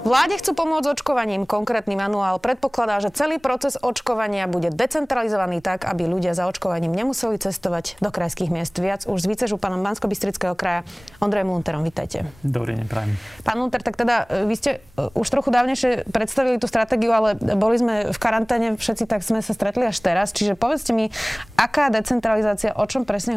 Vláde chcú pomôcť očkovaním. Konkrétny manuál predpokladá, že celý proces očkovania bude decentralizovaný tak, aby ľudia za očkovaním nemuseli cestovať do krajských miest. Viac už s vícežupanom bansko kraja Ondrejom Lunterom. Vítajte. Dobrý deň, prajem. Pán Lunter, tak teda e, vy ste e, už trochu dávnejšie predstavili tú stratégiu, ale boli sme v karanténe, všetci tak sme sa stretli až teraz. Čiže povedzte mi, aká decentralizácia, o čom presne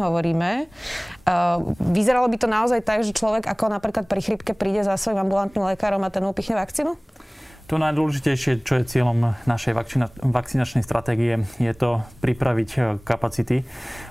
hovoríme? Uh, vyzeralo by to naozaj tak, že človek ako napríklad pri chrypke príde za svojim ambulantným lekárom a ten upichne vakcínu? To najdôležitejšie, čo je cieľom našej vakcina- vakcinačnej stratégie, je to pripraviť e, kapacity,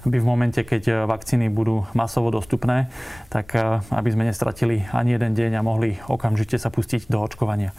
aby v momente, keď e, vakcíny budú masovo dostupné, tak aby sme nestratili ani jeden deň a mohli okamžite sa pustiť do očkovania.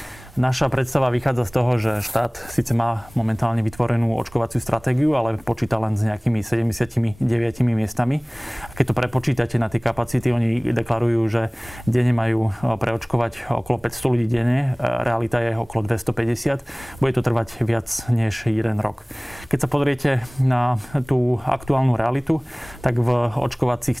Naša predstava vychádza z toho, že štát síce má momentálne vytvorenú očkovaciu stratégiu, ale počíta len s nejakými 79 miestami. A keď to prepočítate na tie kapacity, oni deklarujú, že denne majú e, preočkovať okolo 500 ľudí denne, e, realita je okolo 250. Bude to trvať viac než jeden rok. Keď sa pozriete na tú aktuálnu realitu, tak v očkovacích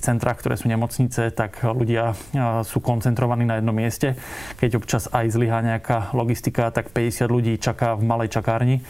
centrách, ktoré sú nemocnice, tak ľudia e, sú koncentrovaní na jednom mieste. Keď občas aj zlyhá nejaká logistika, tak 50 ľudí čaká v malej čakárni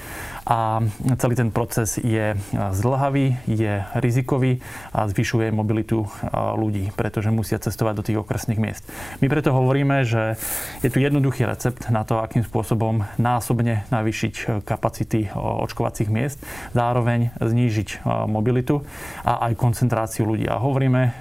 a celý ten proces je zdlhavý, je rizikový a zvyšuje mobilitu ľudí, pretože musia cestovať do tých okresných miest. My preto hovoríme, že je tu jednoduchý recept na to, akým spôsobom násobne navýšiť kapacity očkovacích miest, zároveň znížiť mobilitu a aj koncentráciu ľudí. A hovoríme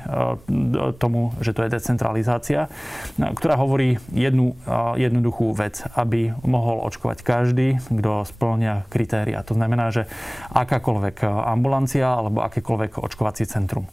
tomu, že to je decentralizácia, ktorá hovorí jednu jednoduchú vec aby mohol očkovať každý, kto splňa kritéria. To znamená, že akákoľvek ambulancia alebo akékoľvek očkovací centrum.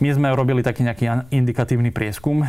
My sme robili taký nejaký indikatívny prieskum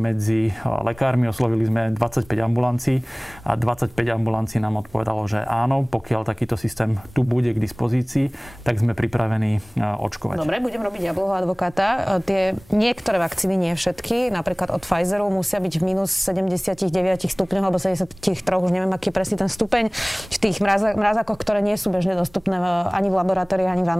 medzi lekármi. Oslovili sme 25 ambulancií a 25 ambulancií nám odpovedalo, že áno, pokiaľ takýto systém tu bude k dispozícii, tak sme pripravení očkovať. Dobre, budem robiť jablho advokáta. Tie niektoré vakcíny, nie všetky, napríklad od Pfizeru, musia byť v minus 79 stupňoch alebo 73, už neviem, aký je presne ten stupeň v tých mrazákoch, ktoré nie sú bežne dostupné ani v laboratóriách, ani v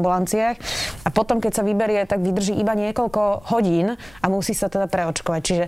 ambulanciách. A potom, keď sa vyberie, tak vydrží iba nie niekoľko hodín a musí sa teda preočkovať. Čiže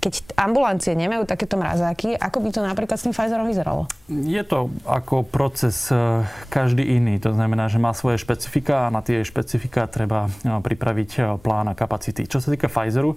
keď ambulancie nemajú takéto mrazáky, ako by to napríklad s tým Pfizerom vyzeralo? Je to ako proces e, každý iný. To znamená, že má svoje špecifika a na tie špecifika treba e, pripraviť e, plán a kapacity. Čo sa týka Pfizeru,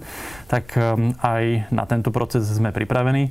tak aj na tento proces sme pripravení,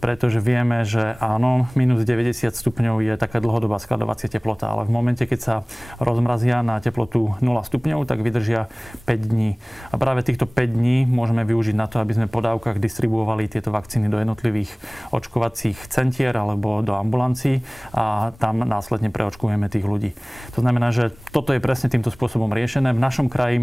pretože vieme, že áno, minus 90 stupňov je taká dlhodobá skladovacia teplota, ale v momente, keď sa rozmrazia na teplotu 0 stupňov, tak vydržia 5 dní a práve týchto 5 dní môžeme využiť na to, aby sme po dávkach distribuovali tieto vakcíny do jednotlivých očkovacích centier alebo do ambulancií a tam následne preočkujeme tých ľudí. To znamená, že toto je presne týmto spôsobom riešené. V našom kraji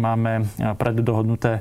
máme preddohodnuté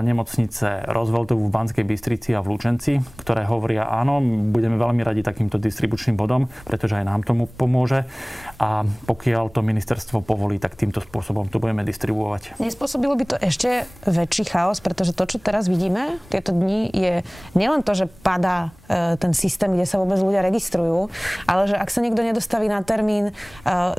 nemocnice Rozveltovu v Banskej Bystrici a v Lučenci, ktoré hovoria áno, budeme veľmi radi takýmto distribučným bodom, pretože aj nám tomu pomôže a pokiaľ to ministerstvo povolí, tak týmto spôsobom to budeme distribuovať. Nespôsobilo by to ešte väčší chaos, pretože to, čo teraz vidíme tieto dni, je nielen to, že padá ten systém, kde sa vôbec ľudia registrujú, ale že ak sa niekto nedostaví na termín, e,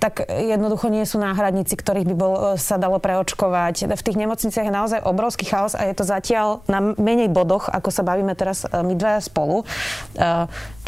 tak jednoducho nie sú náhradníci, ktorých by bol, e, sa dalo preočkovať. V tých nemocniciach je naozaj obrovský chaos a je to zatiaľ na menej bodoch, ako sa bavíme teraz my dvaja spolu.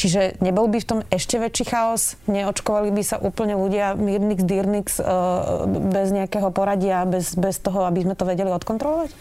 Čiže nebol by v tom ešte väčší chaos? Neočkovali by sa úplne ľudia Mirnix, Dirnix bez nejakého poradia, bez, bez toho, aby sme to vedeli odkontrolovať?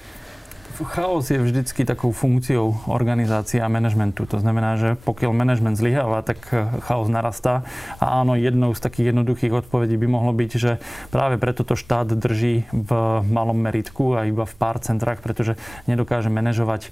Chaos je vždycky takou funkciou organizácie a manažmentu. To znamená, že pokiaľ manažment zlyháva, tak eh, chaos narastá. A áno, jednou z takých jednoduchých odpovedí by mohlo byť, že práve preto to štát drží v malom meritku a iba v pár centrách, pretože nedokáže manažovať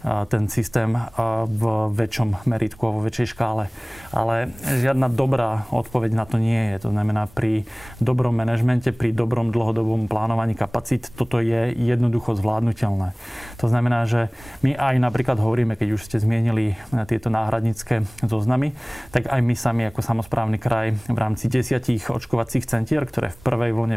ten systém v väčšom meritku a vo väčšej škále. Ale žiadna dobrá odpoveď na to nie je. To znamená, pri dobrom manažmente, pri dobrom dlhodobom plánovaní kapacít, toto je jednoducho zvládnutelné. To znamená, že my aj napríklad hovoríme, keď už ste zmienili tieto náhradnícke zoznamy, tak aj my sami ako samozprávny kraj v rámci desiatich očkovacích centier, ktoré v prvej vlne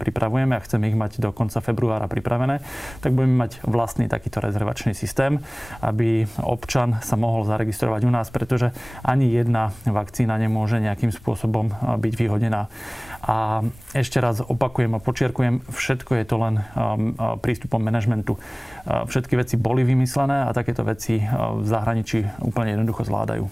pripravujeme a chceme ich mať do konca februára pripravené, tak budeme mať vlastný takýto rezervačný systém. Aby občan sa mohol zaregistrovať u nás, pretože ani jedna vakcína nemôže nejakým spôsobom byť vyhodená. A ešte raz opakujem a počiarkujem, všetko je to len um, uh, prístupom manažmentu. Uh, všetky veci boli vymyslené a takéto veci uh, v zahraničí úplne jednoducho zvládajú.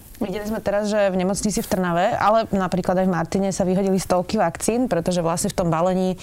Videli sme teraz, že v nemocnici v Trnave, ale napríklad aj v Martine sa vyhodili stovky vakcín, pretože vlastne v tom balení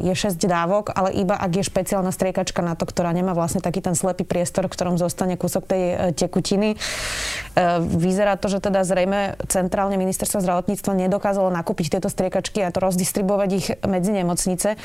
je 6 dávok, ale iba ak je špeciálna striekačka na to, ktorá nemá vlastne taký ten slepý priestor, v ktorom zostane kúsok tej tekutiny. Vyzerá to, že teda zrejme centrálne ministerstvo zdravotníctva nedokázalo nakúpiť tieto striekačky a to rozdistribuovať ich medzi nemocnice.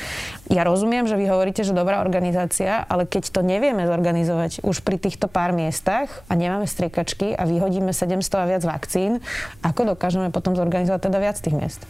Ja rozumiem, že vy hovoríte, že dobrá organizácia, ale keď to nevieme zorganizovať už pri týchto pár miestach a nemáme striekačky a vyhodíme 700 a viac vakcín, ako dokážeme potom zorganizovať teda viac tých miest?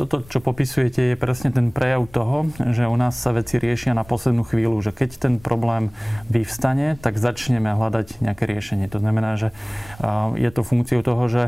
Toto, čo popisujete, je presne ten prejav toho, že u nás sa veci riešia na poslednú chvíľu, že keď ten problém vyvstane, tak začneme hľadať nejaké riešenie. To znamená, že je to funkciou toho, že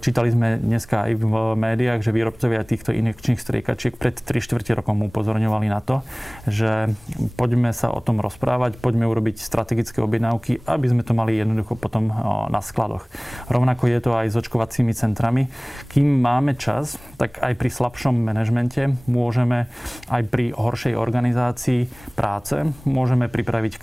čítali sme dneska aj v médiách, že výrobcovia týchto injekčných striekačiek pred 3 čtvrte rokom upozorňovali na to, že poďme sa o tom rozprávať, poďme urobiť strategické objednávky, aby sme to mali jednoducho potom na skladoch. Rovnako je to aj s očkovacími centrami. Kým máme čas, tak aj pri pri slabšom manažmente môžeme aj pri horšej organizácii práce môžeme pripraviť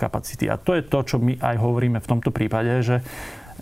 kapacity. A to je to, čo my aj hovoríme v tomto prípade, že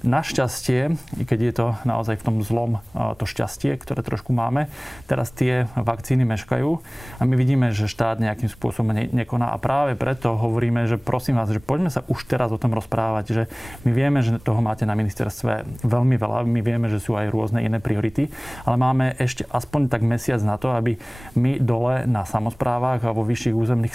Našťastie, i keď je to naozaj v tom zlom to šťastie, ktoré trošku máme, teraz tie vakcíny meškajú a my vidíme, že štát nejakým spôsobom nekoná. A práve preto hovoríme, že prosím vás, že poďme sa už teraz o tom rozprávať, že my vieme, že toho máte na ministerstve veľmi veľa, my vieme, že sú aj rôzne iné priority, ale máme ešte aspoň tak mesiac na to, aby my dole na samozprávach a vo vyšších územných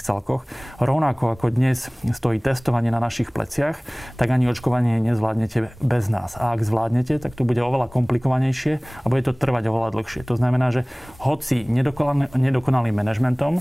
celkoch, rovnako ako dnes stojí testovanie na našich pleciach, tak ani očkovanie nezvládnete bez bez nás. A ak zvládnete, tak to bude oveľa komplikovanejšie a bude to trvať oveľa dlhšie. To znamená, že hoci nedokonalým manažmentom,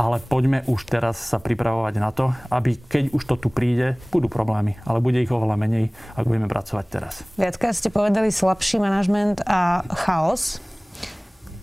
ale poďme už teraz sa pripravovať na to, aby keď už to tu príde, budú problémy, ale bude ich oveľa menej, ak budeme pracovať teraz. Viackrát ste povedali slabší manažment a chaos.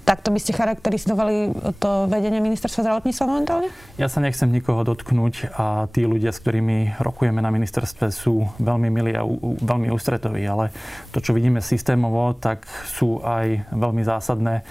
Takto by ste charakterizovali to vedenie ministerstva zdravotníctva momentálne? Ja sa nechcem nikoho dotknúť a tí ľudia, s ktorými rokujeme na ministerstve, sú veľmi milí a veľmi ústretoví, ale to, čo vidíme systémovo, tak sú aj veľmi zásadné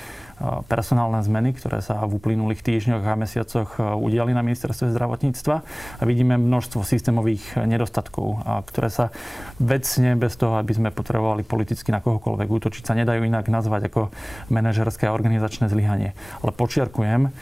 personálne zmeny, ktoré sa v uplynulých týždňoch a mesiacoch e, udiali na ministerstve zdravotníctva a vidíme množstvo systémových nedostatkov, ktoré sa vecne bez toho, aby sme potrebovali politicky na kohokoľvek útočiť, sa nedajú inak nazvať ako manažerské a organizačné zlyhanie. Ale počiarkujem,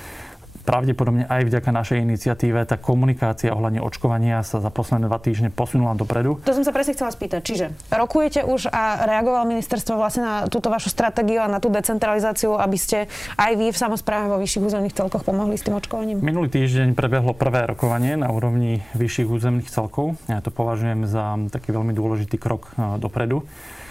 pravdepodobne aj vďaka našej iniciatíve tá komunikácia ohľadne očkovania sa za posledné dva týždne posunula dopredu. To som sa presne chcela spýtať. Čiže rokujete už a reagoval ministerstvo vlastne na túto vašu stratégiu a na tú decentralizáciu, aby ste aj vy v samozpráve vo vyšších územných celkoch pomohli s tým očkovaním? Minulý týždeň prebehlo prvé rokovanie na úrovni vyšších územných celkov. Ja to považujem za taký veľmi dôležitý krok e, dopredu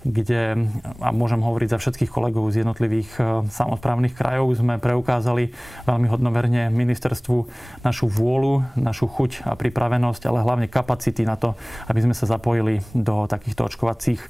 kde, a môžem hovoriť za všetkých kolegov z jednotlivých e, samozprávnych krajov, sme preukázali veľmi hodnoverne ministerstvu našu vôľu, našu chuť a pripravenosť, ale hlavne kapacity na to, aby sme sa zapojili do takýchto očkovacích, e,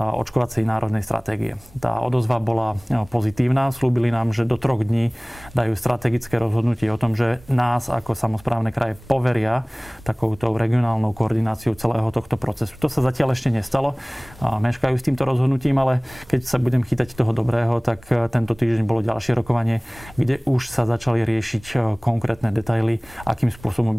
očkovacej národnej stratégie. Tá odozva bola e, pozitívna. Slúbili nám, že do troch dní dajú strategické rozhodnutie o tom, že nás ako samozprávne kraje poveria takouto regionálnou koordináciou celého tohto procesu. To sa zatiaľ ešte nestalo. Meškajú s týmto rozhodnutím, ale keď sa budem chytať toho dobrého, tak e, tento týždeň bolo ďalšie rokovanie, kde už sa začali riešiť e, konkrétne detaily, akým spôsobom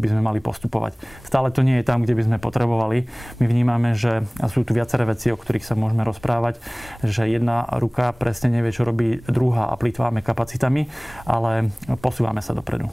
by sme mali postupovať. Stále to nie je tam, kde by sme potrebovali. My vnímame, že sú tu viaceré veci, o ktorých sa môžeme rozprávať, že jedna ruka presne nevie, čo robí druhá a plýtváme kapacitami, ale posúvame sa dopredu.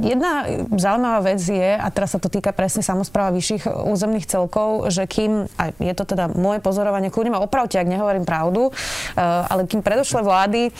Jedna zaujímavá vec je, a teraz sa to týka presne samozpráva vyšších územných celkov, že kým, a je to teda moje pozorovanie, kľudne ma opravte, ak nehovorím pravdu, eh, ale kým predošlé vlády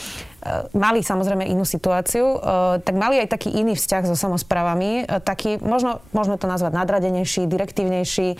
mali samozrejme inú situáciu, e, tak mali aj taký iný vzťah so samozprávami, e, taký, možno, môžeme to nazvať nadradenejší, direktívnejší.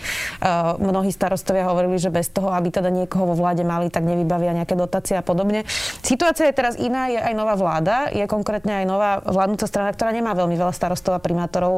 Mnohí starostovia hovorili, že bez toho, aby teda niekoho vo vláde mali, tak nevybavia nejaké dotácie a podobne. Situácia je teraz iná, je aj nová vláda, je konkrétne aj nová vládnúca strana, ktorá nemá veľmi veľa starostov a primátorov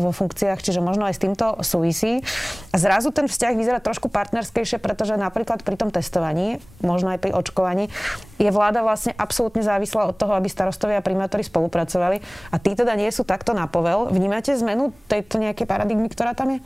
vo funkciách, čiže možno aj s týmto súvisí. A zrazu ten vzťah vyzerá trošku partnerskejšie, pretože napríklad pri tom testovaní, možno aj pri očkovaní, je vláda vlastne absolútne závislá od toho, aby starostovia a primátori spolupracovali. A tí teda nie sú takto na povel. Vnímate zmenu tejto nejaké paradigmy, ktorá tam je?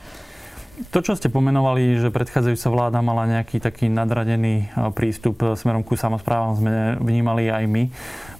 To, čo ste pomenovali, že predchádzajúca vláda mala nejaký taký nadradený prístup smerom ku samozprávam, sme vnímali aj my.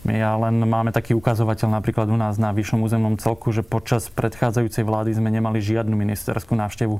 Ja len máme taký ukazovateľ napríklad u nás na vyššom územnom celku, že počas predchádzajúcej vlády sme nemali žiadnu ministerskú návštevu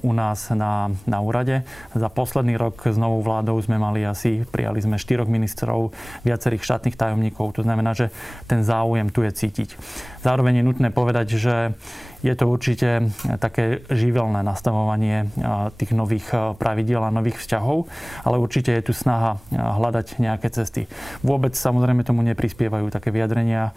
u nás na, na úrade. Za posledný rok s novou vládou sme mali asi, prijali sme štyroch ministrov, viacerých štátnych tajomníkov. To znamená, že ten záujem tu je cítiť. Zároveň je nutné povedať, že je to určite také živelné nastavovanie tých nových pravidiel a nových vzťahov, ale určite je tu snaha hľadať nejaké cesty. Vôbec samozrejme tomu neprispievajú také vyjadrenia,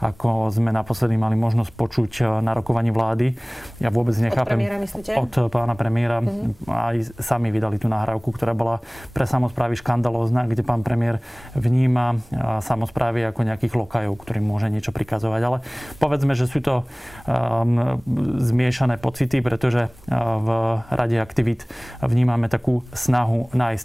ako sme naposledy mali možnosť počuť na rokovaní vlády. Ja vôbec nechápem... Od premiéra myslíte? Od pána premiéra. Mm-hmm. Aj sami vydali tú nahrávku, ktorá bola pre samozprávy škandalózna, kde pán premiér vníma samozprávy ako nejakých lokajov, ktorým môže niečo prikazovať. Ale povedzme, že sú to um, zmiešané pocity, pretože v Rade aktivít vnímame takú snahu nájsť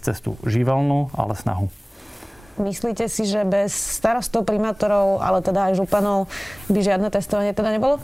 cestu. Živelnú, ale snahu. Myslíte si, že bez starostov, primátorov, ale teda aj županov by žiadne testovanie teda nebolo?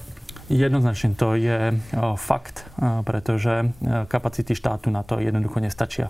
Jednoznačne to je fakt, pretože kapacity štátu na to jednoducho nestačia.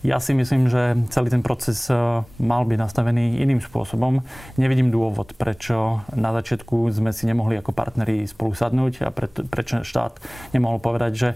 Ja si myslím, že celý ten proces e, mal byť nastavený iným spôsobom. Nevidím dôvod, prečo na začiatku sme si nemohli ako partneri spolu sadnúť a prečo štát nemohol povedať, že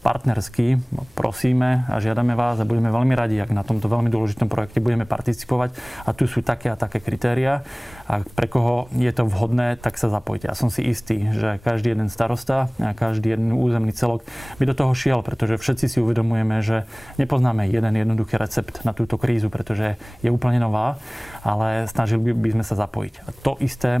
partnersky prosíme a žiadame vás a budeme veľmi radi, ak na tomto veľmi dôležitom projekte budeme participovať a tu sú také a také kritéria a pre koho je to vhodné, tak sa zapojte. Ja som si istý, že každý jeden starosta a každý jeden územný celok by do toho šiel, pretože všetci si uvedomujeme, že nepoznáme jeden jednoduchý recept na túto krízu, pretože je úplne nová, ale snažili by sme sa zapojiť. A to isté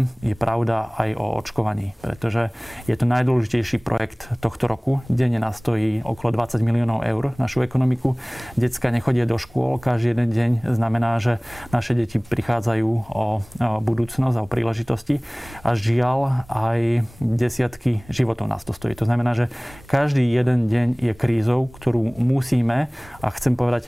je pravda aj o očkovaní, pretože je to najdôležitejší projekt tohto roku. Denne nás stojí okolo 20 miliónov eur našu ekonomiku. Decka nechodia do škôl, každý jeden deň znamená, že naše deti prichádzajú o budúcnosť a o príležitosti a žiaľ aj desiatky životov nás to stojí. To znamená, že každý jeden deň je krízou, ktorú musíme a chcem povedať,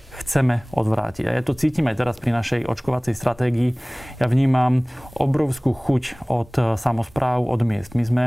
chceme odvrátiť. A ja to cítim aj teraz pri našej očkovacej stratégii. Ja vnímam obrovskú chuť od samozpráv, od miest. My sme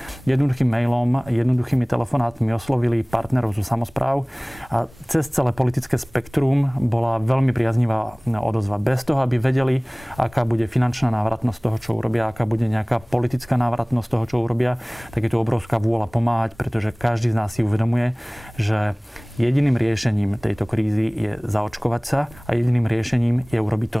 jednoduchým mailom, jednoduchými telefonátmi oslovili partner partnerov zo samozpráv a cez celé politické spektrum bola veľmi priaznivá odozva. Bez toho, aby vedeli, aká bude finančná návratnosť toho, čo urobia, aká bude nejaká politická návratnosť toho, čo urobia, tak je tu obrovská vôľa pomáhať, pretože každý z nás si uvedomuje, že Jediným riešením tejto krízy je zaočkovať sa a jediným riešením je urobiť to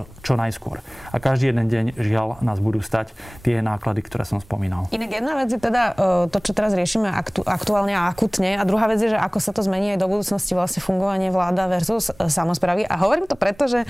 čo najskôr. A každý jeden deň, žiaľ, nás budú stať tie náklady, ktoré som spomínal. Inak jedna vec je teda e, to, čo teraz riešime aktu- aktuálne a akutne. A druhá vec je, že ako sa to zmení aj do budúcnosti vlastne fungovanie vláda versus e, samozprávy. A hovorím to preto, že e,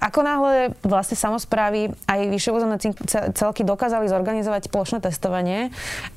ako náhle vlastne samozprávy aj vyššie územné celky dokázali zorganizovať plošné testovanie,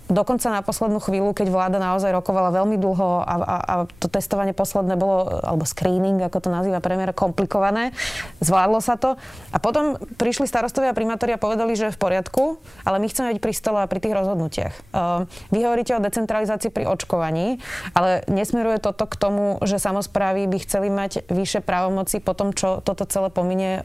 dokonca na poslednú chvíľu, keď vláda naozaj rokovala veľmi dlho a, a, a to testovanie testovanie posledné bolo, alebo screening, ako to nazýva premiér, komplikované. Zvládlo sa to. A potom prišli starostovia a primátori a povedali, že v poriadku, ale my chceme byť pri stole a pri tých rozhodnutiach. Ehm, vy hovoríte o decentralizácii pri očkovaní, ale nesmeruje toto k tomu, že samozprávy by chceli mať vyššie právomoci po tom, čo toto celé pominie,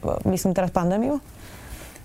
myslím teraz pandémiu?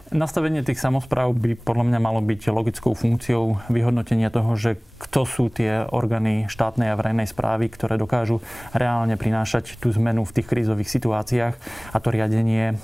Nastavenie tých samozpráv by podľa mňa malo byť logickou funkciou vyhodnotenia toho, že kto sú tie orgány štátnej a verejnej správy, ktoré dokážu reálne prinášať tú zmenu v tých krízových situáciách a to riadenie e,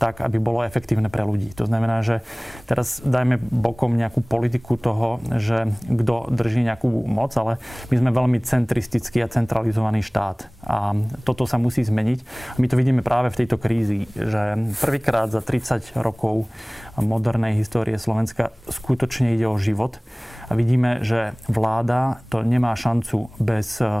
tak, aby bolo efektívne pre ľudí. To znamená, že teraz dajme bokom nejakú politiku toho, že kto drží nejakú moc, ale my sme veľmi centristický a centralizovaný štát. A toto sa musí zmeniť. My to vidíme práve v tejto krízi, že prvýkrát za 30 rokov modernej histórie Slovenska. Skutočne ide o život a vidíme, že vláda to nemá šancu bez eh,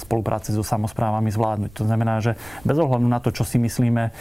spolupráce so samozprávami zvládnuť. To znamená, že bez ohľadu na to, čo si myslíme eh,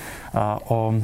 o eh,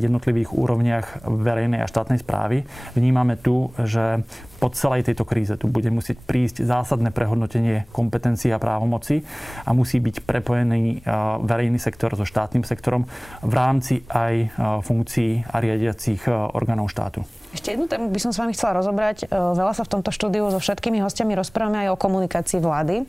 jednotlivých úrovniach verejnej a štátnej správy, vnímame tu, že po celej tejto kríze tu bude musieť prísť zásadné prehodnotenie kompetencií a právomoci a musí byť prepojený verejný sektor so štátnym sektorom v rámci aj funkcií a riadiacich orgánov štátu. Ešte jednu tému by som s vami chcela rozobrať. E, veľa sa v tomto štúdiu so všetkými hostiami rozprávame aj o komunikácii vlády, e,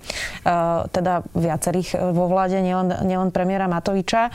teda viacerých e, vo vláde, nielen, nielen premiéra Matoviča.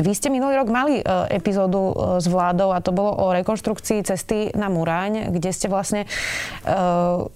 Vy ste minulý rok mali epizódu s vládou a to bolo o rekonštrukcii cesty na Muráň, kde ste vlastne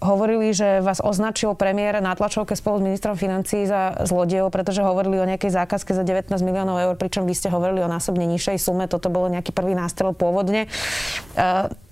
hovorili, že vás označil premiér na tlačovke spolu s ministrom financí za zlodejov, pretože hovorili o nejakej zákazke za 19 miliónov eur, pričom vy ste hovorili o násobne nižšej sume. Toto bolo nejaký prvý nástrel pôvodne.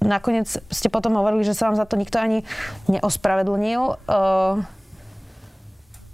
Na nakoniec ste potom hovorili, že sa vám za to nikto ani neospravedlnil. Uh,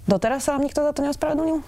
doteraz sa vám nikto za to neospravedlnil?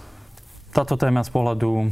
Táto téma z pohľadu uh,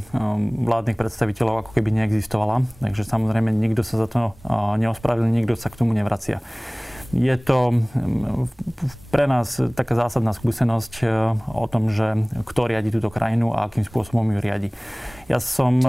vládnych predstaviteľov ako keby neexistovala, takže samozrejme nikto sa za to uh, neospravedlnil, nikto sa k tomu nevracia. Je to pre nás taká zásadná skúsenosť o tom, že kto riadi túto krajinu a akým spôsobom ju riadi. Ja som...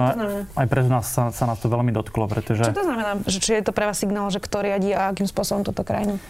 Aj pre nás sa, sa nás to veľmi dotklo, pretože... Čo to znamená? Že, či je to pre vás signál, že kto riadi a akým spôsobom túto krajinu?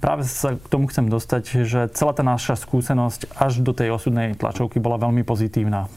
Práve sa k tomu chcem dostať, že celá tá naša skúsenosť až do tej osudnej tlačovky bola veľmi pozitívna.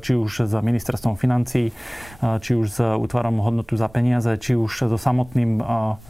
Či už s ministerstvom financí, či už s útvarom hodnotu za peniaze, či už so samotným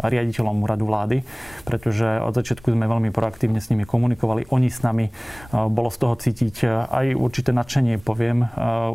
riaditeľom úradu vlády, pretože od začiatku sme veľmi proaktívne s nimi komunikovali. Oni s nami, bolo z toho cítiť aj určité nadšenie, poviem,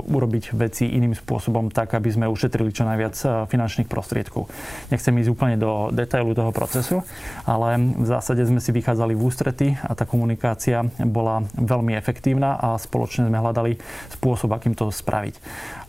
urobiť veci iným spôsobom tak, aby sme ušetrili čo najviac finančných prostriedkov. Nechcem ísť úplne do detailu toho procesu, ale v zásade sme si vychádzali v ústrety a tá komunikácia bola veľmi efektívna a spoločne sme hľadali spôsob, akým to spraviť.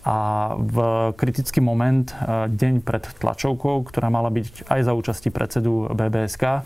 A v kritický moment, e, deň pred tlačovkou, ktorá mala byť aj za účasti predsedu BBSK, e,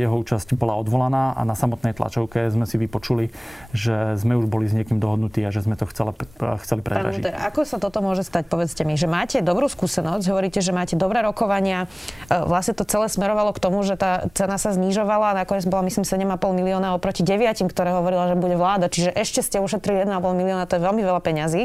jeho účasť bola odvolaná a na samotnej tlačovke sme si vypočuli, že sme už boli s niekým dohodnutí a že sme to chceli, e, chceli predražiť. ako sa toto môže stať? Povedzte mi, že máte dobrú skúsenosť, hovoríte, že máte dobré rokovania. Vlastne to celé smerovalo k tomu, že tá cena sa znižovala a nakoniec bola myslím 7,5 milióna oproti 9, ktoré hovorila, že bude vláda. Čiže ešte ste ušetrili 1,5 milióna, to je veľmi veľa peňazí.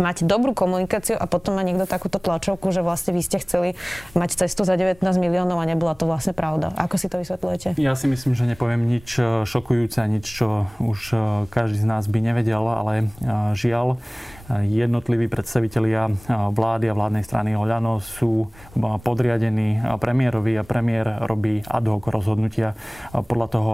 Máte máte dobrú komunikáciu a potom má niekto takúto tlačovku, že vlastne vy ste chceli mať cestu za 19 miliónov a nebola to vlastne pravda. Ako si to vysvetľujete? Ja si myslím, že nepoviem nič eh, šokujúce nič, čo už eh, každý z nás by nevedel, ale eh, žiaľ, jednotliví predstavitelia vlády a vládnej strany Oľano sú podriadení premiérovi a premiér robí ad hoc rozhodnutia podľa toho,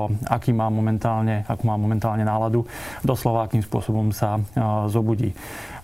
aký má momentálne, akú má momentálne náladu, doslova akým spôsobom sa zobudí.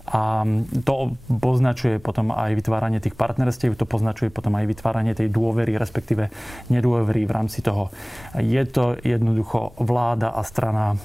A to poznačuje potom aj vytváranie tých partnerstiev, to poznačuje potom aj vytváranie tej dôvery, respektíve nedôvery v rámci toho. Je to jednoducho vláda a strana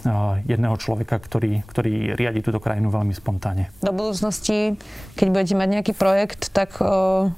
jedného človeka, ktorý, ktorý riadi túto krajinu veľmi spontánne. Do budúcnosti, keď budete mať nejaký projekt, tak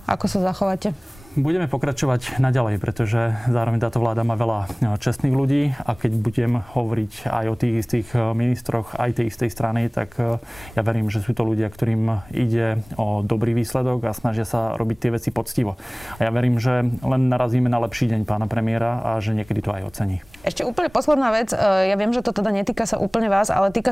ako sa zachováte? Budeme pokračovať naďalej, pretože zároveň táto vláda má veľa e, čestných ľudí a keď budem hovoriť aj o tých istých e, ministroch aj tej istej strany, tak e, ja verím, že sú to ľudia, ktorým ide o dobrý výsledok a snažia sa robiť tie veci poctivo. A ja verím, že len narazíme na lepší deň pána premiéra a že niekedy to aj ocení. Ešte úplne posledná vec. Ja viem, že to teda netýka sa úplne vás, ale týka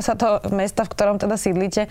sa to mesta, v ktorom teda sídlite.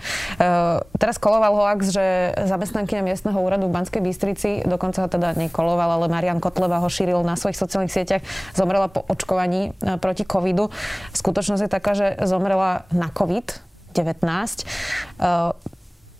Teraz koloval hoax, že zamestnankyňa miestneho úradu v Banskej Bystrici, dokonca ho nekoloval, ale Marian Kotleva ho šíril na svojich sociálnych sieťach, zomrela po očkovaní e, proti covidu. Skutočnosť je taká, že zomrela na COVID-19. E,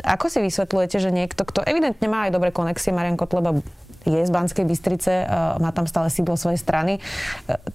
ako si vysvetľujete, že niekto, kto evidentne má aj dobré konexie, Marian Kotleba je z Banskej Bystrice, e, má tam stále sídlo svojej strany,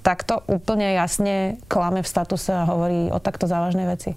takto úplne jasne klame v statuse a hovorí o takto závažnej veci?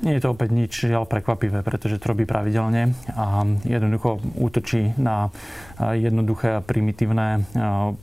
Nie je to opäť nič žiaľ prekvapivé, pretože to robí pravidelne a jednoducho útočí na jednoduché a primitívne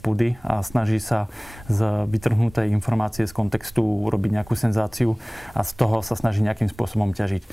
pudy a snaží sa z vytrhnutej informácie z kontextu urobiť nejakú senzáciu a z toho sa snaží nejakým spôsobom ťažiť.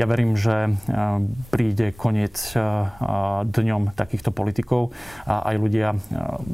Ja verím, že príde koniec dňom takýchto politikov a aj ľudia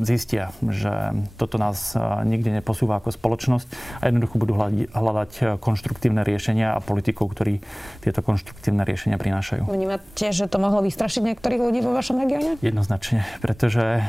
zistia, že toto nás nikde neposúva ako spoločnosť a jednoducho budú hľadať konštruktívne riešenia a politikov, ktorí tieto konštruktívne riešenia prinášajú. Vnímate, že to mohlo vystrašiť niektorých ľudí vo vašom regióne? Jednoznačne, pretože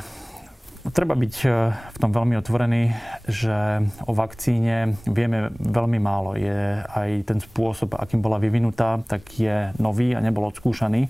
treba byť e, v tom veľmi otvorený, že o vakcíne vieme veľmi málo. Je aj ten spôsob, akým bola vyvinutá, tak je nový a nebol odskúšaný.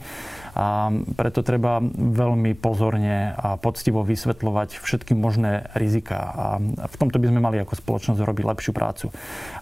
A preto treba veľmi pozorne a poctivo vysvetľovať všetky možné rizika. A v tomto by sme mali ako spoločnosť robiť lepšiu prácu.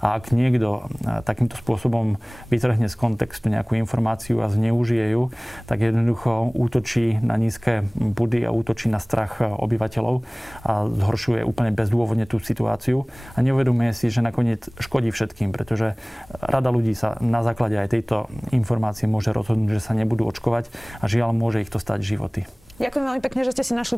A ak niekto takýmto spôsobom vytrhne z kontextu nejakú informáciu a zneužije ju, tak jednoducho útočí na nízke budy a útočí na strach obyvateľov a zhoršuje úplne bezdôvodne tú situáciu a neuvedomuje si, že nakoniec škodí všetkým, pretože rada ľudí sa na základe aj tejto informácie môže rozhodnúť, že sa nebudú očkovať a žiaľ môže ich to stať životy. Ďakujem veľmi pekne, že ste si našli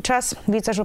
čas.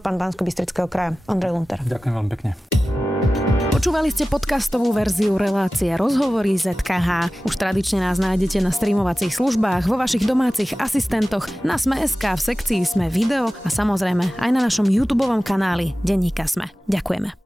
pán bansko bystrického kraja Ondrej Lunter. Ďakujem veľmi pekne. Počúvali ste podcastovú verziu relácie Rozhovory ZKH. Už tradične nás nájdete na streamovacích službách, vo vašich domácich asistentoch, na Sme.sk, v sekcii Sme video a samozrejme aj na našom YouTube kanáli Denníka Sme. Ďakujeme.